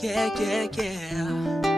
yeah, yeah, yeah.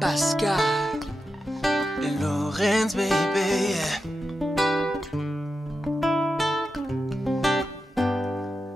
Paska, Lorenz, baby.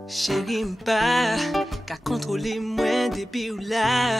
chéri mpa, ka kontrole mwen depi ou la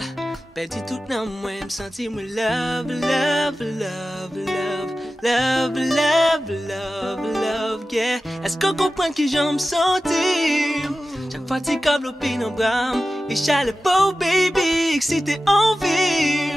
Perdi tout nan mwen, msanti mwen love, love, love, love Love, love, love, love, yeah. Esko kompren ki jan msanti Chak fwa ti kavlopi nan bram E chale pou baby, si te anvi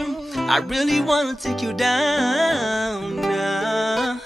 I really wanna take you down now.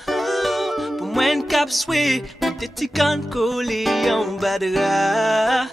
Pou mwen kap swe, mwen te ti kan kole yon badra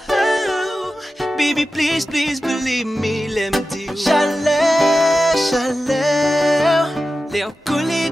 Baby please, please believe me, let me do Chaleur, chaleur. Le ou kole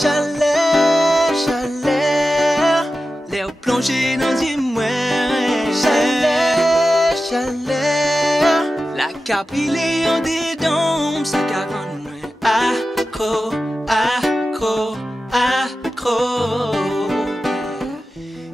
chalè, chalè Lè ou plonje nan di mwen Chalè, chalè La kapile yon dedan Mse kavan mwen Akro, akro, akro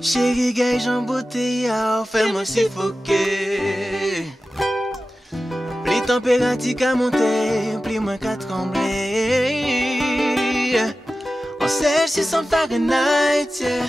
Chéri gay jan bote ya ou fè mwen sifoke Pli temperati ka monte, pli mwen ka tremble qu'à trembler. On sans Fahrenheit, yeah.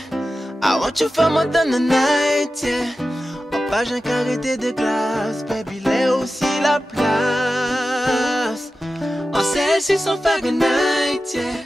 I want you for more than the night, yeah. En page un carré de glace, baby, l'est aussi la place. On Celsius sans Fahrenheit, yeah.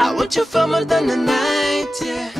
I want you for more than the night, yeah.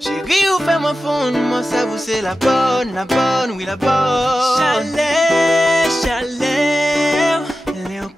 Chérie, ou fais-moi fondre, moi ça vous c'est la bonne, la bonne, oui la bonne. Chaleur, chaleur Elle est en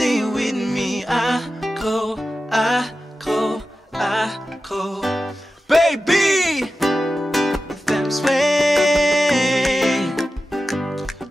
It with me. Accro, accro, accro. Baby! Femme sway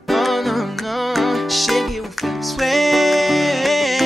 Oh non, non. Chérie ou femme sway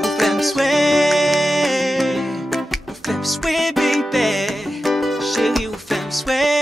Ou femme sway Ou femme sway baby Chérie ou femme sway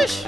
riche.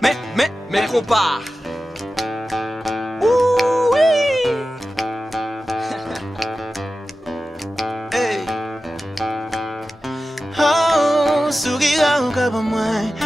Mais, mais, mais compare. Ouh oui. hey. Oh, sourira encore pour moi.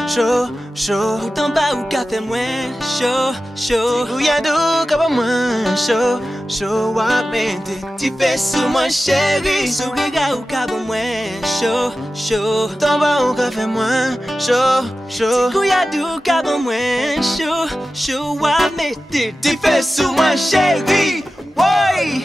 Chaud, chaud. Ou t'en bas ou café moins. Chaud, chaud. Gouilladou comme moi. Chaud. Show wap mende Ti fe sou mwen cheri Sou riga ou kabo mwen Show, show. Tamba ou kafe mwen Show, show. Ti kouyadou kabo mwen Show, show wap mende Ti fe sou mwen cheri Woy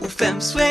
Ou fem swe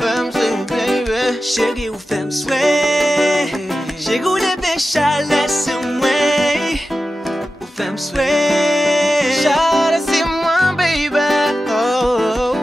Fem swe baby. Cheri ou fem swe Cheri ou debe chale se mwen Ou fem swe Shout c'est moi, baby. Oh,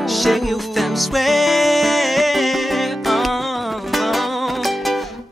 ou fèm sway oh, uh, oh.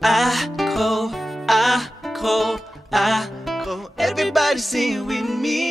Uh. Accro, accro, accro Everybody sing with me.